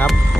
น่นอนครับ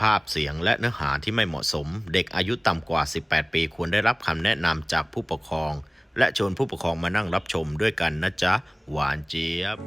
ภาพเสียงและเนื้อหาที่ไม่เหมาะสม เด็กอายุต่ำกว่า 18 ปีควรได้รับคำแนะนำจากผู้ปกครอง และชวนผู้ปกครองมานั่งรับชมด้วยกันนะจ๊ะ หวานเจี๊ยบ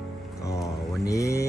ก็วันนี้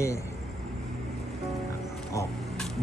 ออก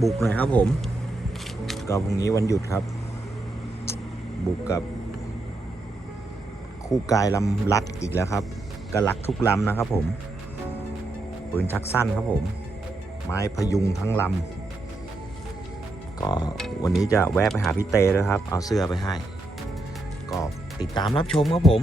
บุกหน่อยครับผม ก็พรุ่งนี้วันหยุดครับ บุกกับ คู่กายลำลักอีกแล้วครับก็ลักทุกลำนะครับผมปืนชักสั้นครับผม ไม้พยุงทั้งลำ วันนี้จะแวะไปหาพี่เตเลยครับ เอาเสื้อไปให้ ก็ติดตามรับชมครับผม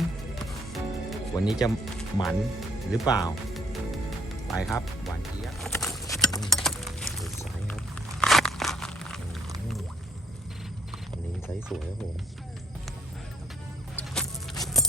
วันนี้จะหมันหรือเปล่า ไปครับหวานเจี๊ยบดูไซส์ครับอันนี้ไซส์สวยครับผม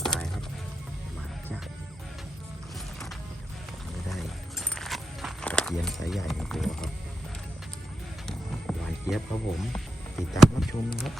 ตายครับมาจ้ะไม่ได้ตะเกียนไซส์ใหญ่ในตัวครับหวานเจี๊ยบครับผม ติดตามรับชมนะครับ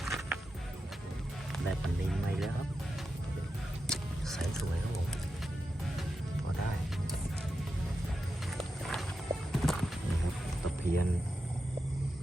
ได้ปันนินมาอีกแล้วครับไซส์สวยครับผมพอได้นี่ครับตะเพียน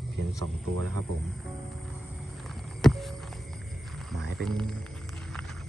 เพียนสองตัวแล้วครับผม หมายเป็น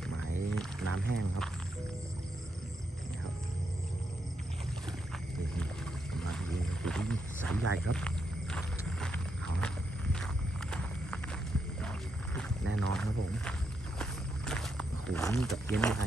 หมายน้ำแห้งครับนี่ครับมาดีดูดิสายใหญ่ครับเอาละแน่นอนครับ ผม โอ้โหนี่ตะเพียนอะไร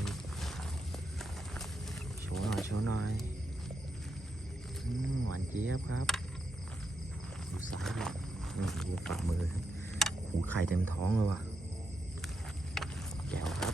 โชว์หน่อย โชว์หน่อยหวานเจี๊ยบครับ ดูสายเลยนี่ดูฝ่ามือครับหูไข่เต็มท้องเลยว่ะแก้วครับ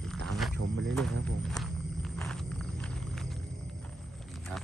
ติดตามรับชมไปเรื่อยๆครับผม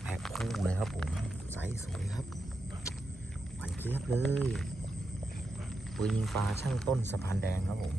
นี่ คู่เลยครับผมไซส์สวยครับหวานเจี๊ยบเลยปืนยิงปลาช่างต้นสะพานแดงครับผม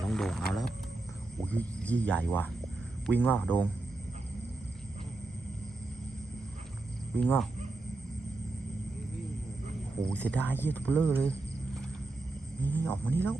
น้องโด่งเอาแล้วอุ้ยยี่ใหญ่ว่ะ วิ่งว่าโด่งวิ่งว่าโอ้โหเสียดายเยี่ยตัวเบลอเลย นี่ออกมานี่แล้ว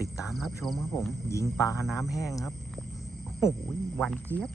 ติดตามรับชมครับผม ยิงปลาน้ำแห้งครับโอ้โหหวานเจี๊ยบ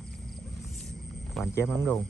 หวานเจี๊ยบน้องโด่ง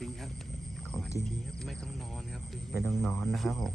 จริงครับของจริงเจี๊ยบไม่ต้องนอนครับคือไม่ต้องนอนนะครับผม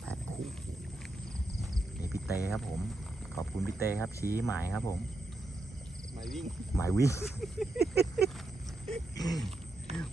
แพ็คคู่นี่พี่เตครับผม ขอบคุณพี่เตครับชี้หมายครับผมมาวิ่งหมายวิ่ง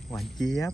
หวานเจี๊ยบ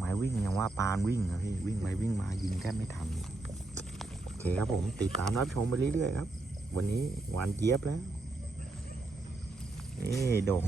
หมายวิ่งยังว่าปานวิ่งนะพี่วิ่งไปวิ่งมายิงแทบไม่ทันโอเคครับผมติดตามรับชมไปเรื่อยๆครับ วันนี้หวานเจี๊ยบแล้วนี่โด่ง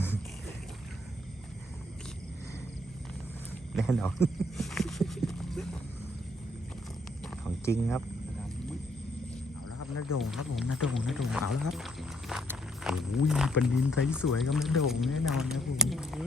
แน่นอนของจริงครับเอาแล้วครับน้าโด่งครับผมน้าโด่งน้าโด่งเอาแล้วครับโอ้ยปันดินไซส์สวยครับน้าโด่งแน่นอนครับผมเอา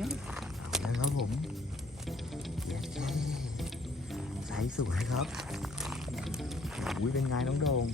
แล้วครับผม ส์สวยครับอุ้ยเป็นไงน้องโดง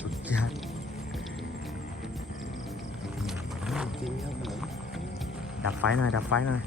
สุดยอดดับไฟหน่อยดับไฟหน่อย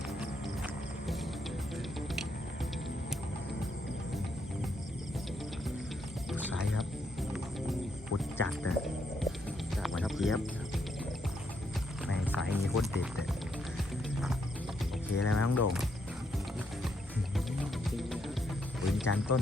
ปืนจานต้น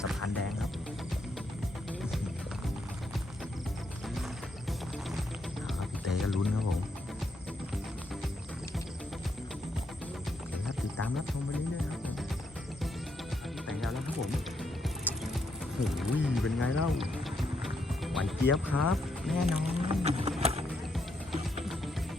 สะพานแดงครับเอาครับพี่เต้ก็ลุ้นครับผมครับติดตามรับชมไปเรื่อยๆครับผมพี่เต้เอาแล้วครับผมโอ้โหเป็นไงเล่าหวานเจี๊ยบครับ แน่นอน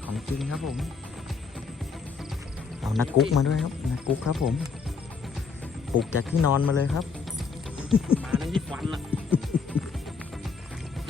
ของจริงครับผม เอานักกุ๊กมาด้วยครับนักกุ๊กครับผม ปลุกจากที่นอนมาเลยครับ มาในที่ฟันอะ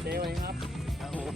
เด้ไว้ครับครับผม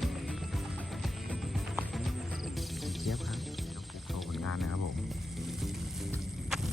เทียบครับโชว์ผลงานนะครับผม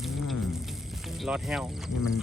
อืมรอดแฮวนี่มัน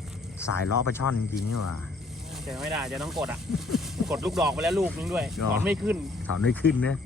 สายล้อปลาช่อนจริงๆนี่หว่าแต่ไม่ได้จะต้องกดอะ กดลูกดอกไปแล้วลูกนึงด้วยอ๋อถอนไม่ขึ้นถอนไม่ขึ้นนะ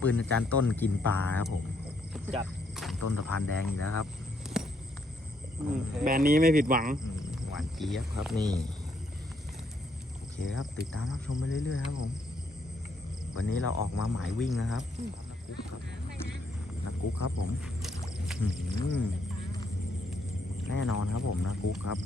ปืนอาจารย์ต้นกินปลาครับผม จัดต้นสะพานแดงอีกแล้วครับ แบรนด์นี้ไม่ผิดหวังอืมหวานเจี๊ยบครับนี่ โอเคครับ ติดตามรับชมไปเรื่อยๆครับผม วันนี้เราออกมาหมายวิ่งนะครับ นักกุ๊กครับนักกุ๊กครับผมอื้อหือแน่นอนครับผมนักกุ๊กครับ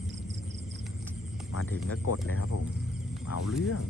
มาถึงก็กดเลยครับผม เอาเรื่อง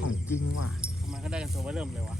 ของจริงว่ะทำไมก็ได้กันตัวไว้เริ่มเลยวะ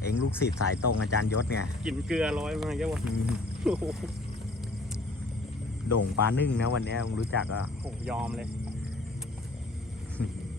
เองลูกศิษย์สายตรงอาจารย์ยศไงกลิ่นเกลือร้อยมาเยอะวะอืม โอ้โหโด่งปลานึ่งนะวันนี้มึงรู้จักอะผมยอมเลย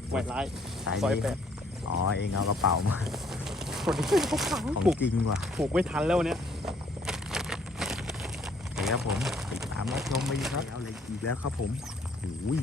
ไหวร้ายสายซอยนี้แปดอ๋อเองเอากระเป๋ามาคนนี้เขาขังของผูกจริงว่ะผูกไม่ทันแล้ววันเนี้ยเดี๋ยวครับผมติดตามรับชมไปอีกครับเอาเลยอีกแล้วครับผมโอ้ย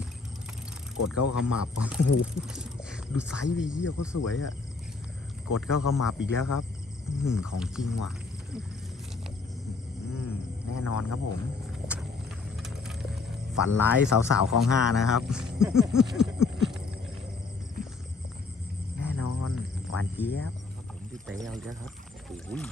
กดเข้าขมับโอ้โหดูไซส์ดีเฮียเขาสวยอะกดเข้าขมับอีกแล้วครับ อื้อหือของจริงว่ะอืมแน่นอนครับผม ฝันร้ายสาวๆคลองห้านะครับ แน่นอนหวานเจี๊ยบครับผมพี่เต๋เอาอีกแล้วครับโอ้ย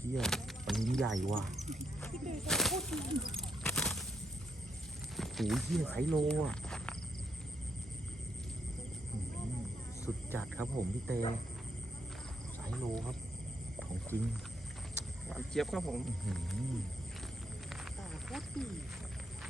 เฮียมันยิ่งใหญ่ว่ะโอ้ยเฮียไซโลอะอื้อหือสุดจัดครับผมพี่เตไซโลครับ ของจริงหวานเจี๊ยบครับผมอื้อหือ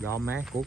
ยอมไหมกุ๊ก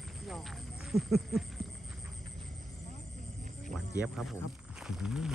หวานเจี๊ยบครับผมอื้อหือ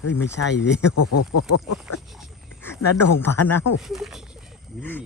เฮ้ย ไม่ใช่ดิโอ้โหนัดโด่งปลาเน่านี่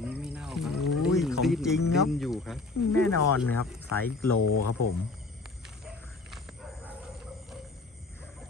นี่ไม่เน่าครับโอ้ยของจริงครับดิ้นอยู่ครับ แน่นอนครับไซส์โลครับผม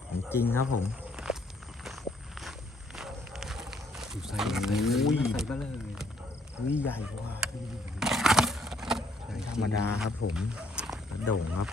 ของจริงครับผมใส่โอ้ยใส่ไปเลยอุ้ยใหญ่กว่าไม่ ธรรมดาครับผมกระโด่งครับ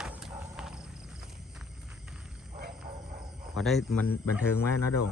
พอได้มันบันเทิงไหมนะโด่ง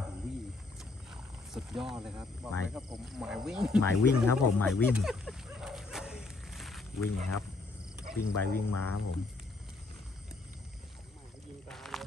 สุดยอดเลยครับบอกไม่เลยครับผมหมายวิ่งหมายวิ่งครับผมหมายวิ่ง วิ่งครับ วิ่งไปวิ่งมาครับผม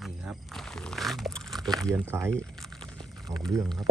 นี่ครับโอ้โหตัวเพียนไซส์เอาเรื่องครับ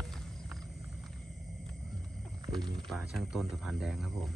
ปืนยิงปลาช่างต้นสะพานแดงครับผม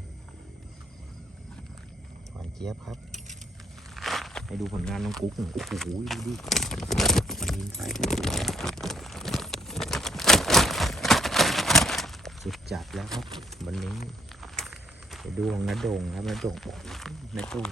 หวานเจี๊ยบครับ ให้ดูผลงานน้องกุ๊กหน่อยโอ้โหดูดิปืนยิงไซส์สุดจัดแล้วครับวันนี้ไปดูของนัดโด่งครับนัดโด่งโอ้โหนัดโด่ง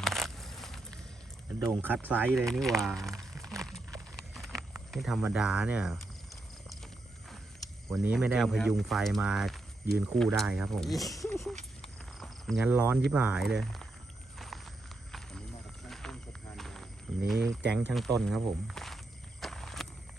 นัดโด่งคัดไซส์เลยนี่หว่าไม่ธรรมดาเนี่ย วันนี้ไม่ได้เอาพยุงไฟมายืนคู่ได้ครับผม งั้นร้อนยิบหายเลย วันนี้แก๊งช่างต้นครับผม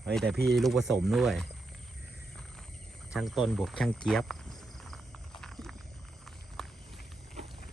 เฮ้ยแต่พี่ลูกผสมด้วย ช่างต้นบวกช่างเจี๊ยบ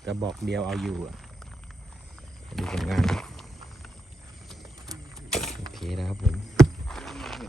กระบอกเดียวเอาอยู่อะดูผลงานครับโอเคนะครับผม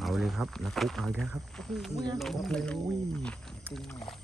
เอาเลยครับนักกุ๊กเอาอีกแล้วครับโอ้โห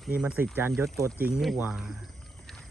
นี่มันสิทธิ์จานยศตัวจริงนี่หว่า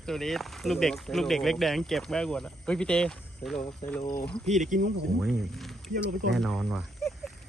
ตัวนี้ลูกเด็ก ลูกเด็กเล็กแดงเก็บแม่กวดแล้วเฮ้ยพี่เต้ ไซโลไซโล พี่เดี๋ยวกินของผม โอ้ยพี่เอาลงไปก่อน แน่นอนว่ะ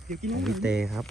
เดี๋ยวกินขขอองงพี่เตครับ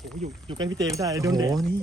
โอ้โหอยู่อยู่ใกล้พี่เต้ไม่ได้โดโอ้นโหแดดนี่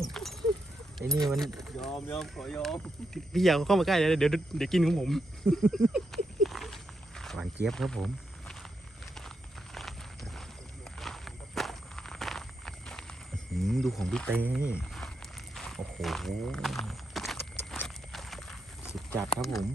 ไอ้นี่มันยอมยอมขอยอม พี่อย่าเข้ามาใกล้เลยเดี๋ยวเดี๋ยวกินของผม หวานเจี๊ยบครับผมมดูของพี่เต้นี่โอ้โหสุดจัดครับผม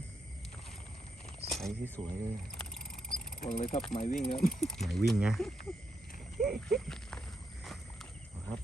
ใสที่สวยเลยบอกเลยครับหมายวิ่งครับหมายวิ่งนะครับ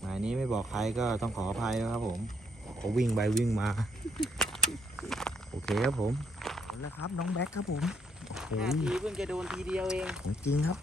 หมายนี้ไม่บอกใครก็ต้องขออภัยนะครับผมเขาวิ่งไปวิ่งมา โอเคครับผมแล้วครับน้องแบ็คครับผมโอ้โหนาทีเพิ่งจะโดนทีเดียวเอง ของจริงครับ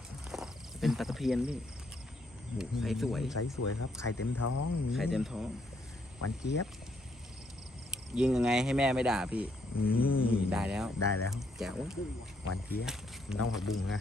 เป็นปลาตะเพียนพี่ ใสสวย ใสสวยครับไข่เต็มท้องไข่เต็มท้อง หวานเจี๊ยบ ยิงยังไงให้แม่ไม่ด่าพี่อืมนี่ได้แล้วได้แล้ว แจ๋วหวานเจี๊ยบมันต้องผักบุ้งนะ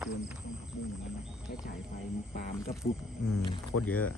เตือนต้องผักบุ้งเหมือนกันนะครับแค่ฉายไฟมันปลามันก็ปุ๊บอืมโคตรเยอะ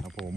ครับผม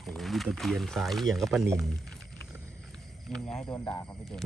โหวิตาเพียนไซส์อย่างกับปลานินยิงไงให้โดนด่าครับพี่เตือน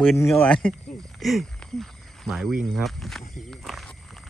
มึนเข้าไปหมายวิ่งครับ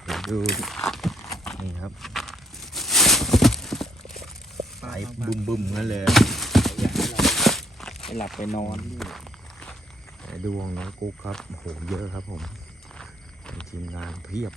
เดี๋ยวดูนี่ครับสายบึมบึมๆงั้นเลยไปหลับไปนอนพี่แต่ดูของน้องกุ๊กครับโอ้โหเยอะครับผมเป็นทีมงานเพียบ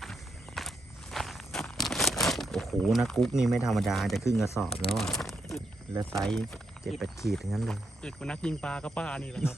โอ้โหนะกุ๊กนี่ไม่ธรรมดาจะครึ่งกระสอบแล้วอะแล้วไซส์เจ็ดแปดขีดทั้งนั้นเลยเด็กคนนักยิงปลาก็ป้านี่แหละครับ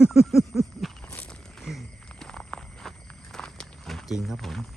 ของจริงครับผมปลา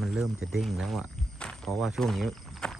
มันเริ่มจะเด้งแล้วอะ เพราะว่าช่วงนี้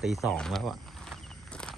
ตีสองแล้วอะ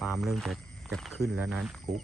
ปลามเริ่มจะจะขึ้นแล้วนะกุ๊ก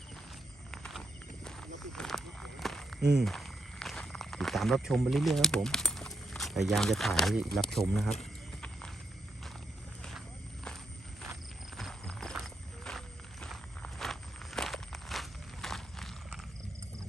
อืมติดตามรับชมไปเรื่อยๆครับผม พยายามจะถ่ายรับชมนะครับ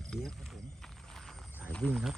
เจี๊ยบครับผมสายวิ่งครับ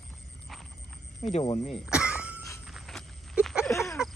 ไม่โดนพี่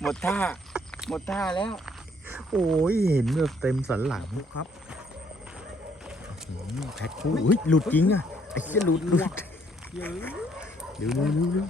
หมดท่า หมดท่าแล้ว โอ้ยเห็นแบบเต็มสันหลังครับอื้อหือแพ็คคู่เฮ้ยหลุดจริงอะไอ้เหี้ยหลุดหลุดเร็วเร็วเร็วเร็ว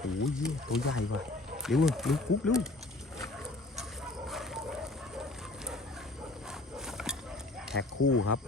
โอ้ยตัวใหญ่ว่ะเร็วเร็วกุ๊กเร็วแพ็คคู่ครับ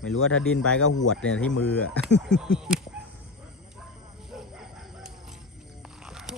ไม่รู้ว่าถ้าดินไปก็หวดเนี่ยที่มืออะ ห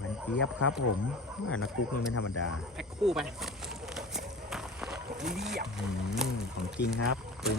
วานเจี๊ยบครับผมอ่านักกุ๊กนี่ไม่ธรรมดาแพ็คคู่ไปอืมของจริงครับ เป็น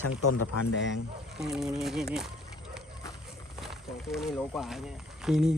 ช่างต้นตะพานแดง นี่นี่นี่นี่สองตัวนี่โลกว่าเนี่ยนี่นี่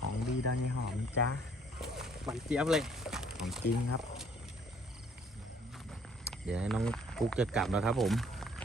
ของดีดอนยายหอมจ้าหวานเจี๊ยบเลย ของจริงครับ เดี๋ยวให้น้องกุ๊กจะกลับแล้วครับผม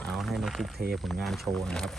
เอาให้น้องกุ๊กเทผลงานโชว์หนะครับ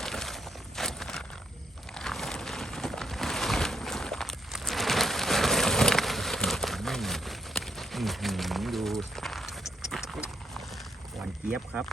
อืมอื้อหือดูหวานเจี๊ยบครับ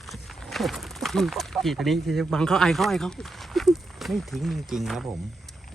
พี่ตอนนี้จะบังเขาไอเขาไอเขาไม่ทิ้งจริงๆครับผม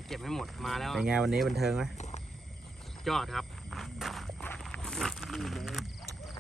เก็บไม่หมดมาแล้วเป็นไงวันนี้บันเทิงไหมยอดครับ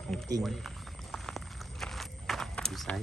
ของจริง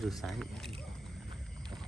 ดูไซส์ดูไซส์โอ้โห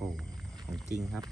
ของจริงครับ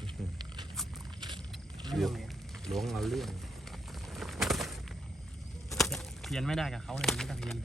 อื้อหือเรื่องล้วงเอาเรื่องเพียนไม่ได้กับเขาเลยไม่ตะเพียน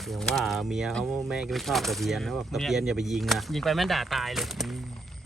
เสียงว่าเมียเขาแม่ก็ไม่ชอบตะเพียนนะแบบตะเพียนอย่าไปยิงนะยิงไปแม่งด่าตายเลย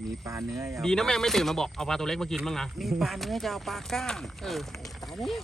มีปลาเนื้ออย่าดีนะแม่งไม่ตื่นมาบอกเอาปลาตัวเล็กมากินบ้างนะมีปลาเนื้อจะเอาปลาก้างเออตายแล้ว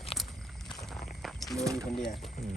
โดนคนเดียวอืม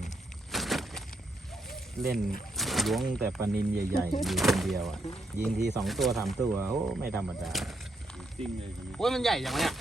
เล่นล้วงแต่ปลานินใหญ่ๆอยู่คนเดียวอะ ยิงทีสองตัวสามตัวโอ้ไม่ธรรมดาโอ้ยมันใหญ่อย่างวะเนี่ย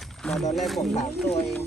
ตอนแรกผมสามตัวเอง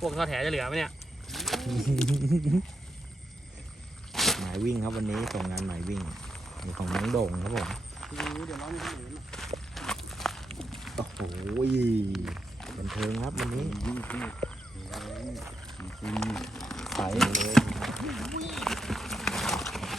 พวกทอดแถจะเหลือไหมเนี่ยหมายวิ่งครับวันนี้ส่งงานหมายวิ่งมีของน้องโด่งครับผมเดี๋ยวน้องมีคนอื่นโอ้โหบันเทิงครับวันนี้ใสเลยโอ้โ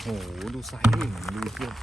หดูไซส์ดิดูเทียบ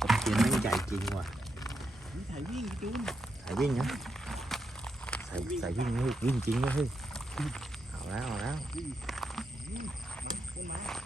ตะเพียนแม่งใหญ่จริงว่ะถ่ายวิ่งจูนสายวิ่งนะสายสายวิ่งเฮ้ยวิ่งจริงเว้ยเฮ้ยเอาแล้วเอาแล้ว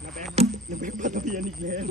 นาแบงนาแบงปลาตะเพียนอีกแล้ว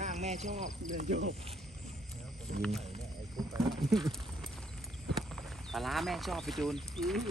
ก้างแม่ชอบเดินโยกยิงปลาร้าแม่ชอบไปจูนอืม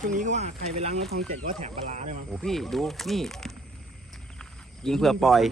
ช่วงนี้ก็ว่าใครไปล้างรถทองเจ็ดก็แถมปลาร้าได้มั้งโอ้พี่ดูนี่ ยิงเพื่อปล่อย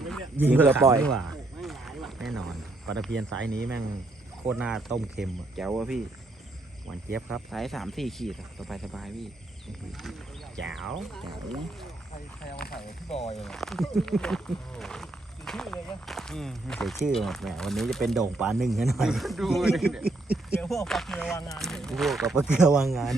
ยิงยิงเพื่เพื่ออปปล่ล่ออยยดีกว่าโอ้ไม่หลายว่ะแน่นอนปลาตะเพียนไซส์นี้แม่งโคตรน่าต้มเค็มอะแจ๋วอะพี่หวานเจี๊ยบครับไซส์สามสี่ขีดอะสบายสบายๆพี่แจ๋วแจ๋วใครใครเอามาใส่พี่บอยอะชื่อเลยปะเสียชื่อหมดแหมวันนี้จะเป็นโด่งปลาหนึ่งกันหน่อยดูเนี่ยเดี๋ยวพวกปลาเกลือวางงานเนี่ยพวกกับปลาเกลือวางงาน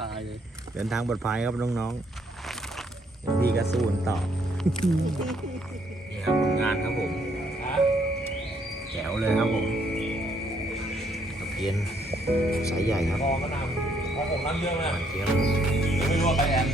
ตายเลย เดินทางปลอดภัยครับน้องๆเดี๋ยวพี่ก็สู้กันต่อ นี่ครับผลงานครับผมแจ๋วเลยครับผมตะเพียนสายใหญ่ครับพอก็นำพอผมนั่งเยอะเลยหวานเจี๊ยบไม่รู้ว่าใครแอน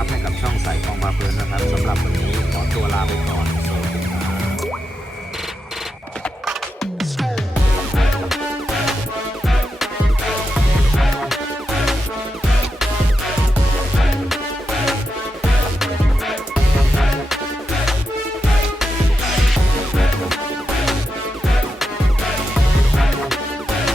นะครับให้กับช่อง